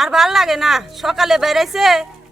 আর ভালো লাগে না। সকালে বেড়াইছে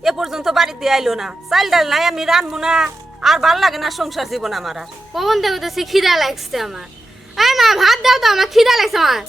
এ পর্যন্ত বাড়িতে আইলো না। চাইল ডাল নাই আমি রানবো না। আর ভালো লাগে না সংসার জীবন আমার আর। কখন থেকে তো খিদা লাগছে আমার। এই মা ভাত দাও তো আমার খিদা লাগছে আমার।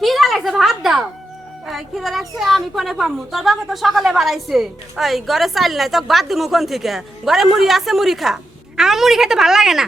খিদা লাগছে ভাত দাও। খিদে লাগছে আমি কোনে পামু? তোর বাবা তো সকালে বাড়াইছে। এই ঘরে চাইল নাই তো বাদ দিমু কোন থেকে? ঘরে মুড়ি আছে মুড়ি খা। আমার মুড়ি খেতে ভালো লাগে না।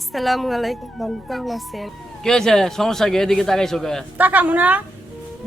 আসসালামু আলাইকুম কেমন আছেন? কে হয়েছে? সমস্যা কি? এদিকে তাকাইছো কে? টাকা মুনা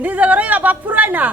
নিজে ঘরে বাপ ফুরাই না।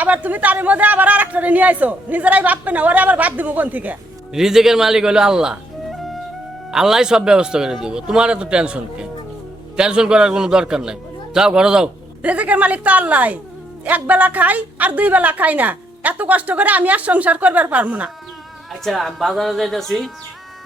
আবার তুমি তার মধ্যে আবার আর একটা নিয়ে আইছো। নিজেরাই বাপবে না ওরে আবার বাদ দিমু কোন থেকে? রিজিকের মালিক হলো আল্লাহ। আল্লাহ সব ব্যবস্থা করে দিব। তোমার এত টেনশন কে? টেনশন করার কোনো দরকার নাই। যাও ঘরে যাও। রেজেকের মালিক তো আল্লাহ। এক বেলা খাই আর দুই বেলা খাই না। এত কষ্ট করে আমি আর সংসার করবার পারব না। আচ্ছা বাজারে যাইতেছি।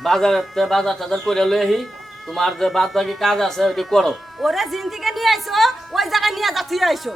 বাজারে বাজার টাজার করে লই আহি। তোমার যে বাদ বাকি কাজ আছে ওইটা করো। ওরে জিন থেকে নিয়ে আইছো ওই জায়গায় নিয়ে যাচ্ছি আইসো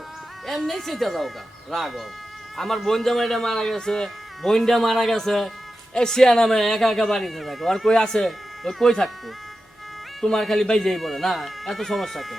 এমনি চিন্তা যাও কা রাগ আমার বোন জামাইটা মারা গেছে বোনটা মারা গেছে এই সিয়া নামে একা একা বাড়িতে থাকে। আর কই আছে? ওই কই থাকতো? তোমার খালি বাইজেই বলে না এত সমস্যা কে?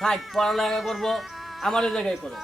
থাক পড়ালেখা করব আমার এই জায়গায় করো।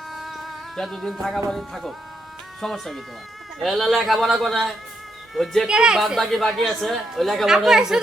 যতদিন থাকা বাড়ি থাকো সমস্যা কি তোমার? এলা লেখাপড়া করে ওই যে বাদ বাকি বাকি আছে। ওই আপু লেখাপড়া এসো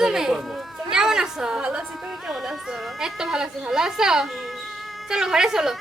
কেমন আছো? ভালো আছি তুমি কেমন আছো? এই তো ভালো আছি ভালো আছো? চলো ঘরে চলো।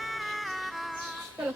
চলো।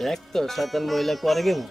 দেখ তো শয়তান মহিলা করে কেমন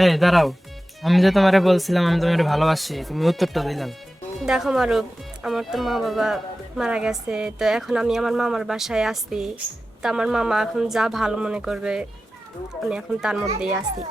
এই দাঁড়াও। আমি যে তোমারে বলছিলাম আমি তোমারে ভালোবাসি তুমি উত্তরটা দিলাম। দেখো মারুপ আমার তো মা বাবা মারা গেছে তো এখন আমি আমার মামার বাসায় আসি তো আমার মামা এখন যা ভালো মনে করবে আমি এখন তার মধ্যেই আছি।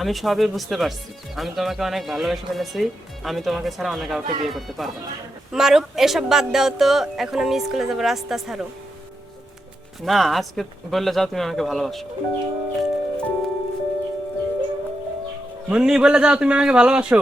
আমি সবই বুঝতে পারছি। আমি তোমাকে অনেক ভালোবেসে ফেলেছি আমি তোমাকে ছাড়া অনেক কাউকে বিয়ে করতে পারব না। মারুপ এসব বাদ দাও তো এখন আমি স্কুলে যাব রাস্তা ছাড়ো। না আজকে বললে যাও তুমি আমাকে ভালোবাসো। মুন্নি বলে যাও তুমি আমাকে ভালোবাসো।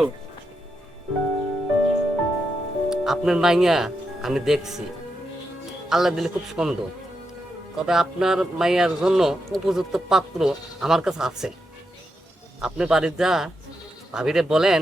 আপনার মাইয়া আমি দেখছি। আল্লাহ দিলে খুব সুন্দর তবে আপনার মাইয়ার জন্য উপযুক্ত পাত্র আমার কাছে আছে। আপনি বাড়ির যা ভাবিরে বলেন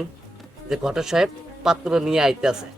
যে ঘটক সাহেব পাত্র নিয়ে আইতেছে।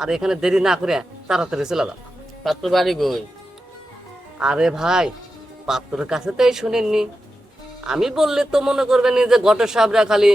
আর এখানে দেরি না করে তাড়াতাড়ি চলে যান। পাত্র বাড়ি গই আরে ভাই পাত্রের কাছে তো এই শুনেননি। আমি বললে তো মনে করবেন যে ঘটক সাহেবরা খালি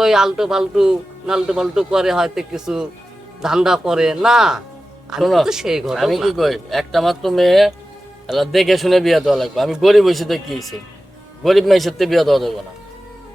ওই আলটু ফালটু নালটু ফালটু করে হয়তো কিছু ধান্দা করে। না আমি তো সেই ঘটক আমি কি কই? একটা মাত্র মেয়ে দেখে শুনে বিয়ে দেওয়া লাগবে। আমি গরিব হয়েছি তো কি হয়েছে? গরিব মেয়ের সাথে বিয়ে দেওয়া দেবো না।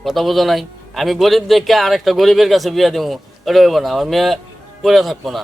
কথা বোঝো নাই? আমি গরিব দেখে আরেকটা গরিবের কাছে বিয়ে দেবো ওটা হইব না। আমার মেয়ে পড়ে থাকব না।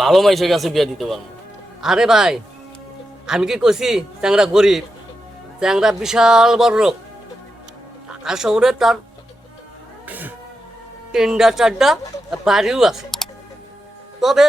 ভালো মানুষের কাছে বিয়ে দিতে পারব। আরে ভাই আমি কি কইছি? চ্যাংরা গরিব। চ্যাংরা বিশাল বড় লোক। ঢাকা শহরে তার তিনটা চারটা বাড়িও আছে। তবে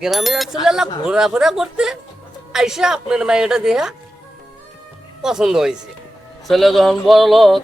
গ্রামে আসলে ঘোরাফেরা করতে আইসে আপনার মায়েটা দেখা পছন্দ হয়েছে। ছেলে যখন বড় লোক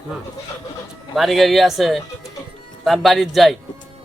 বাড়ি গাড়ি আছে তার বাড়ির যাই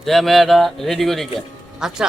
যে মেয়েটা রেডি করি গে। আচ্ছা।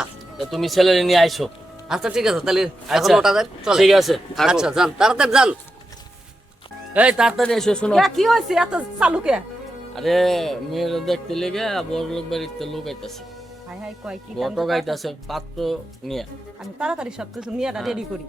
তুমি ছেলেরে নিয়ে আইসো। আচ্ছা ঠিক আছে তাহলে আচ্ছা চলে। ঠিক আছে। আচ্ছা যান তাড়াতাড়ি যান। এই তাড়াতাড়ি এসো শোনো। কি হয়েছে? এত চালুকে? আরে মেয়ের দেখতে লেগে বড় লোক বাড়িতে লোক আইতাছে পাত্র নিয়ে। আমি তাড়াতাড়ি সব কিছু মেয়েটা রেডি করি।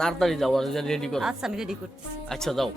তাড়াতাড়ি যাও আর রেডি করো। আচ্ছা আমি রেডি করতেছি। আচ্ছা যাও।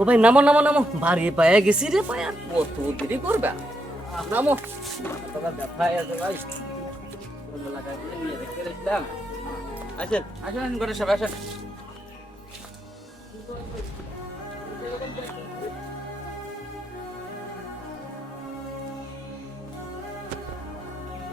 ও ভাই, নামো নামো নামো। বাড়ি পায়ে গেছি রে পায়ে আর কত দেরি করবে? নামো। ভাই। আসেন আসেন।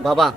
বাবা,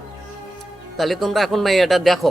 তাহলে তোমরা এখন মাইয়াটা দেখো।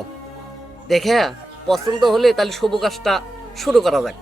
দেখে পছন্দ হলে তাহলে শুভ কাজটা শুরু করা যাক।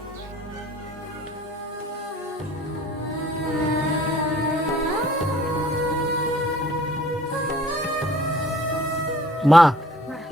মা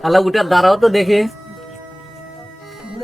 আল্লাহ উঠে দাঁড়াও তো দেখি।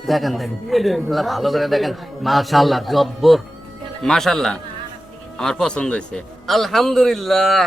দেখেন দেখেন। আল্লাহ ভালো করে দেখেন। মাশাআল্লাহ জব্বর। মাশাল্লাহ আমার পছন্দ হয়েছে। আলহামদুলিল্লাহ।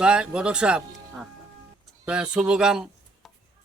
তাই ঘটক সাহেব তাই শুভকাম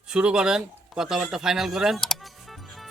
শুরু করেন কথাবার্তা ফাইনাল করেন।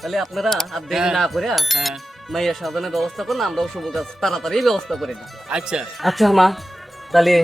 তাহলে আপনারা আর দেরি না করে হ্যাঁ। মাইয়া সাধনের ব্যবস্থা করুন আমরাও শুভ কাজ তাড়াতাড়ি ব্যবস্থা করে। দিই আচ্ছা। আচ্ছা মা তাহলে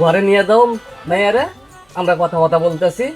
ঘরে নিয়ে দাও মাইয়ারে। আমরা কথা কথা বলতেছি।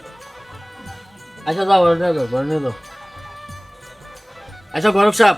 আচ্ছা যাও ঘরে নিয়ে যাও আচ্ছা ঘটক সাহেব।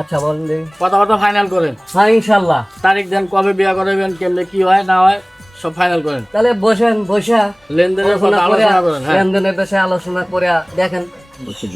আচ্ছা বলেন দেখি কথাবার্তা ফাইনাল করেন। হ্যাঁ ইনশাল্লাহ। তারিখ দেন কবে বিয়া করাবেন কেমনে কি হয় না হয় সব ফাইনাল করেন। তাহলে বসেন বসে লেনদেনের কথা আলোচনা করে করেন হ্যাঁ। লেনদেনের বিষয়ে আলোচনা করে দেখেন।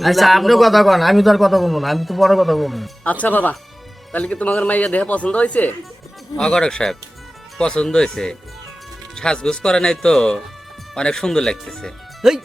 আচ্ছা আপনি কথা কন আমি তো আর কথা বলব না আমি তো বড় কথা বলব আচ্ছা বাবা তাহলে কি তোমাদের মাইয়া দেহ পছন্দ হয়েছে? অগরক সাহেব পছন্দ হয়েছে। সাজগুজ করে নাই তো। অনেক সুন্দর লাগতেছে। হেই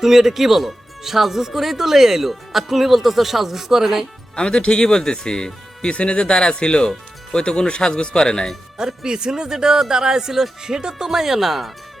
তুমি এটা কি বলো? সাজগুজ করেই তো লই আইলো। আর তুমি বলতেছো সাজগুজ করে নাই। আমি তো ঠিকই বলতেছি পিছনে যে দাঁড়া ছিল ওই তো কোনো সাজগুজ করে নাই। আর পিছনে যেটা দাঁড়ায় ছিল সেটা তো মাইয়া না।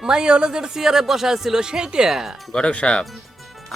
মাইয়া হলো যেটা চেয়ারে বসা ছিল সেইটা। ঘটক সাহেব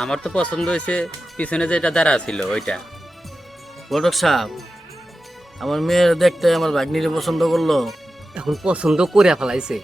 আমার তো পছন্দ হয়েছে পিছনে যেটা দাঁড়া ছিল ওইটা। ঘটক সাহেব আমার মেয়ের দেখতে আমার ভাগ্নিরে পছন্দ করল। এখন পছন্দ করে ফেলাইছে।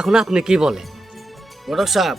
এখন আপনি কি বলেন? ঘটক সাহেব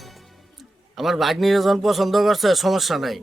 আমার ভাগ্নিরে যখন পছন্দ করছে সমস্যা নাই।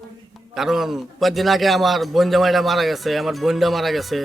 কারণ কয়েকদিন আগে আমার বোন জামাইটা মারা গেছে আমার বোনটা মারা গেছে।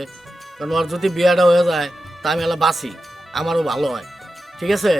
কারণ ওর যদি বিয়েটা হয়ে যায় তা আমি এলা বাঁচি আমারও ভালো হয়। ঠিক আছে?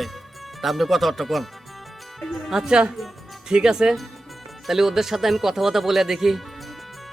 তা আপনি কথাবার্তা কন। আচ্ছা ঠিক আছে। তাহলে ওদের সাথে আমি কথা কথা বলে দেখি।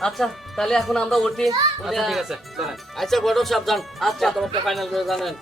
আচ্ছা তাহলে এখন আমরা উঠি। আচ্ছা ঠিক আছে আচ্ছা ঘটক সাহেব যান। আচ্ছা। কথাবার্তা ফাইনাল করে জানেন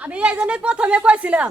আমি এই জন্যই প্রথমে কইছিলাম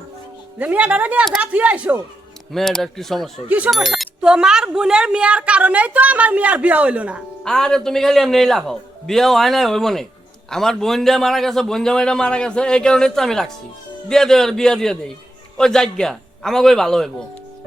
যে মেয়েটারে নিয়ে যা তুই আইসো। মেয়েটার কি সমস্যা? কি সমস্যা? তোমার বোনের মেয়ার কারণেই তো আমার মেয়ার বিয়া হইল না। আরে তুমি খালি এমনি লাফাও বিয়ে হয় নাই হইব না। আমার বোনটা মারা গেছে বোন জামাইটা মারা গেছে এই কারণে তো আমি রাখছি। দিয়ে দে বিয়ে দিয়ে দেই। ওই জায়গা আমাকে ওই ভালো হইব।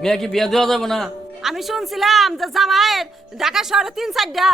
মেয়ে কি বিয়ে দেওয়া যাবে না? আমি শুনছিলাম যে জামাইয়ের ঢাকা শহরে তিন চারটা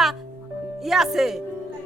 ই আছে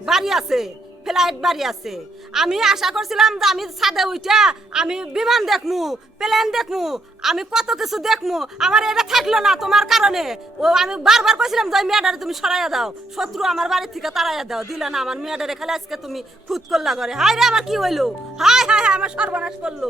বাড়ি আছে। ফ্লাইট বাড়ি আছে। আমি আশা করছিলাম যে আমি ছাদে উঠা আমি বিমান দেখমু প্লেন দেখমু আমি কত কিছু দেখমু। আমার এটা থাকল না তোমার কারণে। ও আমি বারবার কইছিলাম যে মেয়েটারে তুমি সরাইয়া দাও শত্রু আমার বাড়ি থেকে তাড়াইয়া দাও। দিলে না আমার মেয়েটারে খালি আজকে তুমি ফুট করলা করে হাই রে আমার কি হইল? হাই হাই হাই আমার সর্বনাশ করল।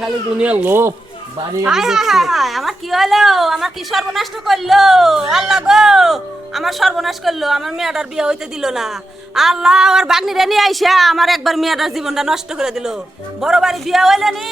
খালি দুনিয়া লোভ আমার কি হলো আমার কি সর্বনাশ করল? আল্লাহ গো আমার সর্বনাশ করল। আমার মেয়েটার বিয়ে হইতে দিল না। আল্লাহ আর বাগনিরে নিয়ে আইসা আমার একবার মেয়েটার জীবনটা নষ্ট করে দিল। বড় বাড়ি বিয়ে হইলে নি?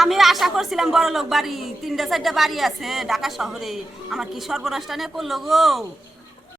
আমি আশা করছিলাম বড় লোক বাড়ি, তিনটা চারটা বাড়ি আছে ঢাকা শহরে। আমার কি সর্বনাশটা নিয়ে করল গো?